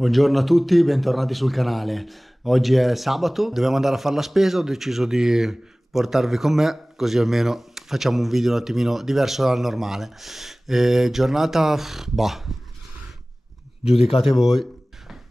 Buongiorno a tutti, bentornati sul canale. Oggi è sabato, dobbiamo andare a fare la spesa, ho deciso di portarvi con me, così almeno facciamo un video un attimino diverso dal normale. E giornata, bah, giudicate voi.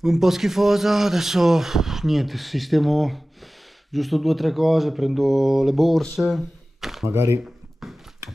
Un po' schifosa, adesso niente, sistemo giusto due o tre cose, prendo le borse, magari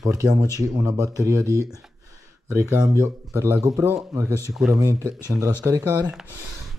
portiamoci una batteria di ricambio per la GoPro perché sicuramente ci andrà a scaricare.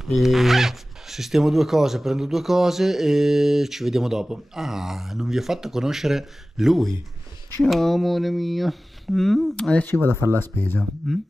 E sistemo due cose prendo due cose e ci vediamo dopo. Ah non vi ho fatto conoscere lui. Ciao amore mio. Mm? adesso vado a fare la spesa. Mm?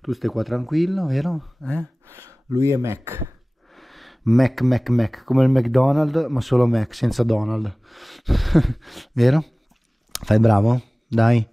tu stai qua tranquillo vero? Eh? lui è Mac. Mac Mac Mac. Come il McDonald's ma solo Mac senza Donald. Vero? Fai bravo? Dai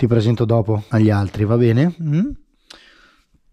ti presento dopo agli altri, va bene? Mm?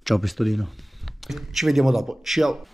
Ciao pistolino. Ci vediamo dopo. Ciao.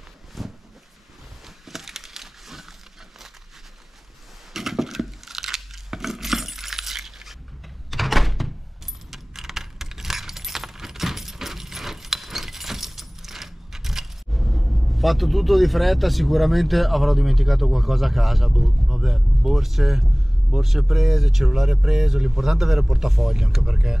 Fatto tutto di fretta, sicuramente avrò dimenticato qualcosa a casa. Boh, vabbè, borse borse prese, cellulare preso, l'importante è avere portafoglio anche perché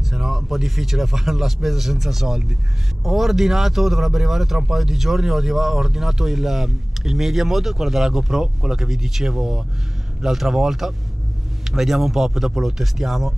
sennò è un po' difficile fare la spesa senza soldi. Ho ordinato, dovrebbe arrivare tra un paio di giorni, ho ordinato il, il Media Mode, quello della GoPro, quello che vi dicevo l'altra volta. Vediamo un po', poi dopo lo testiamo.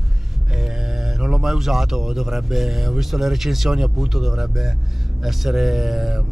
Eh, non l'ho mai usato, dovrebbe, ho visto le recensioni appunto, dovrebbe essere,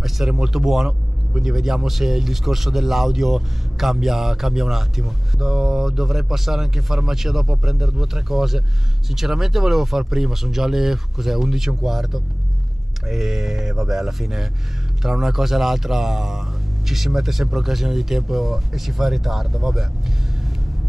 essere molto buono quindi vediamo se il discorso dell'audio cambia, cambia, un attimo. Do, dovrei passare anche in farmacia dopo a prendere due o tre cose. Sinceramente volevo far prima sono già le cos'è 11 e un quarto. E vabbè alla fine tra una cosa e l'altra ci si mette sempre occasione di tempo e si fa in ritardo vabbè.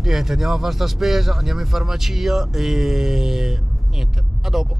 Niente andiamo a fare sta spesa andiamo in farmacia e niente a dopo.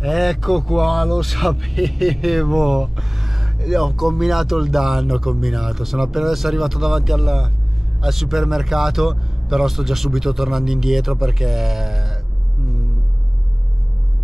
Ecco qua lo sapevo ho combinato il danno, ho combinato. Sono appena adesso arrivato davanti al, al supermercato, però sto già subito tornando indietro perché mm,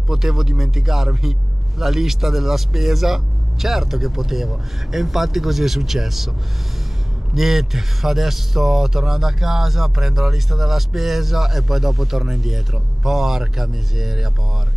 potevo dimenticarmi la lista della spesa. Certo che potevo, e infatti così è successo. Niente, adesso sto tornando a casa, prendo la lista della spesa e poi dopo torno indietro. Porca miseria, porca.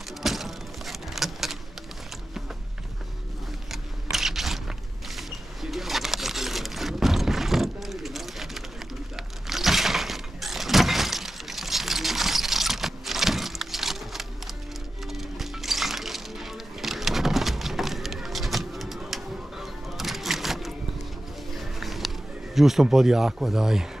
Giusto un po' di acqua dai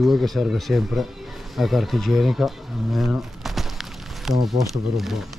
prendiamone due che serve sempre la carta igienica almeno siamo a posto per un po'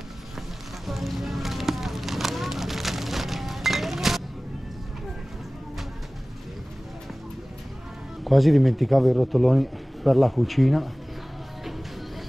quasi dimenticavo i rotoloni per la cucina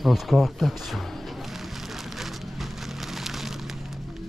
lo Scottex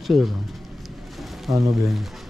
sì, vanno bene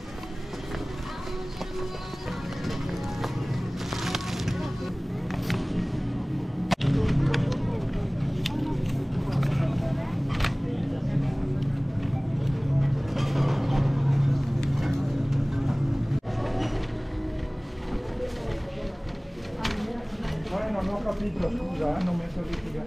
capito, scusa, hanno messo litiga.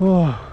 Oh.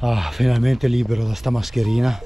Ah, finalmente libero da sta mascherina.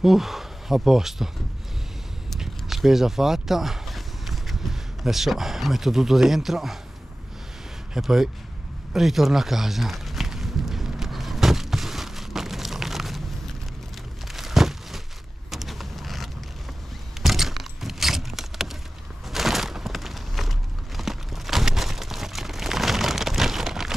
Uh, a posto. Spesa fatta. Adesso metto tutto dentro e poi ritorno a casa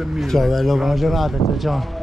Grazie mille. Ciao bello, buona giornata, ciao ciao.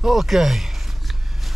Ok,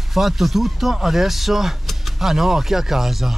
fatto tutto, adesso... Ah no, che a casa.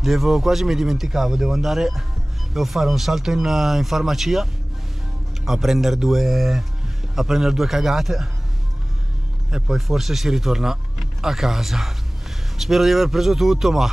Devo, quasi mi dimenticavo, devo andare, devo fare un salto in, in farmacia a prendere due, a prendere due cagate e poi forse si ritorna a casa spero di aver preso tutto ma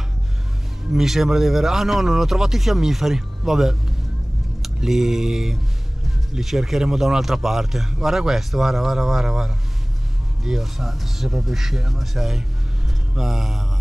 mi sembra di aver ah no non ho trovato i fiammiferi. Vabbè. Li, li cercheremo da un'altra parte. Guarda questo guarda guarda guarda guarda. Dio santo sei proprio scemo sei. Ma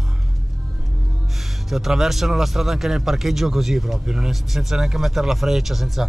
ti attraversano la strada anche nel parcheggio così proprio. Senza neanche mettere la freccia senza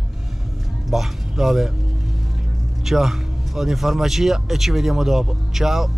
boh vabbè. Ciao vado in farmacia e ci vediamo dopo. Ciao.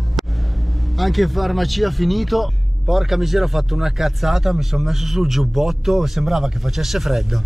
Anche in farmacia finito Porca miseria ho fatto una cazzata, mi sono messo sul giubbotto, sembrava che facesse freddo.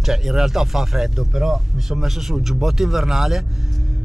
Cioè in realtà fa freddo, però mi sono messo sul giubbotto invernale,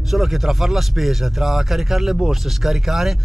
solo che tra far la spesa, tra caricare le borse e scaricare,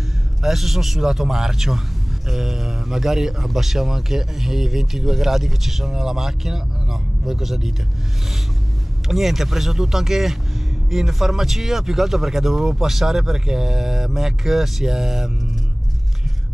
adesso sono sudato marcio. Eh, magari abbassiamo anche i 22 gradi che ci sono nella macchina. No, voi cosa dite? Niente, ho preso tutto anche in farmacia, più che altro perché dovevo passare perché Mac si è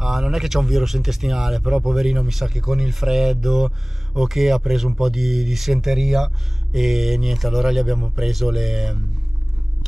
ah, non è che c'è un virus intestinale, però poverino mi sa che con il freddo o che ha preso un po' di dissenteria e niente, allora gli abbiamo preso le,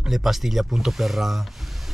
le pastiglie appunto per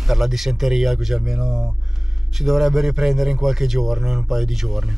per la dissenteria, così almeno si dovrebbe riprendere in qualche giorno, in un paio di giorni.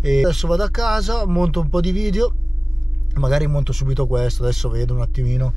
E adesso vado a casa, monto un po' di video, magari monto subito questo, adesso vedo un attimino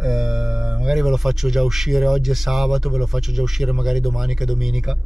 eh, magari ve lo faccio già uscire oggi è sabato ve lo faccio già uscire magari domani che è domenica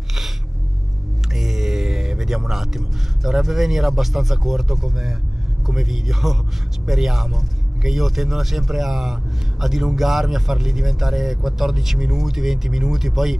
e vediamo un attimo. Dovrebbe venire abbastanza corto come, come video speriamo. Perché io tendo sempre a, a dilungarmi a farli diventare 14 minuti 20 minuti. Poi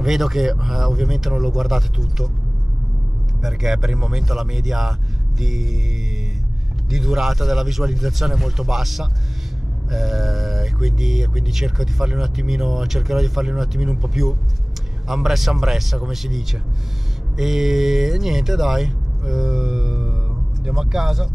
vedo che eh, ovviamente non lo guardate tutto perché per il momento la media di, di durata della visualizzazione è molto bassa. Eh, quindi, quindi cerco di farli un attimino cercherò di farli un attimino un po' più ambressa ambressa come si dice. E niente dai eh, andiamo a casa.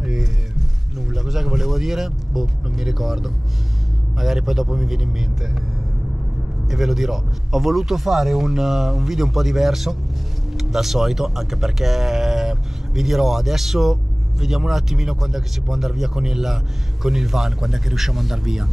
E nulla cos'è che volevo dire? Boh non mi ricordo. Magari poi dopo mi viene in mente e ve lo dirò. Ho voluto fare un, un video un po' diverso dal solito anche perché vi dirò adesso vediamo un attimino quando è che si può andare via con il, con il van quando è che riusciamo ad andare via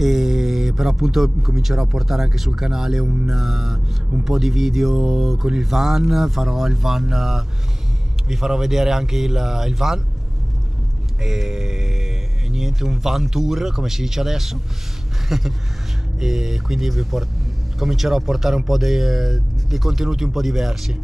e però appunto comincerò a portare anche sul canale un, uh, un po' di video con il van. Farò il van uh, vi farò vedere anche il, il van. E, e, niente un van tour come si dice adesso. E quindi vi comincerò a portare un po' dei, dei, contenuti un po' diversi.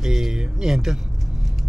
E niente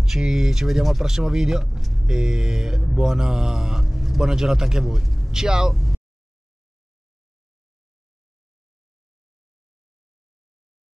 ci, ci vediamo al prossimo video. E buona, buona giornata anche a voi. Ciao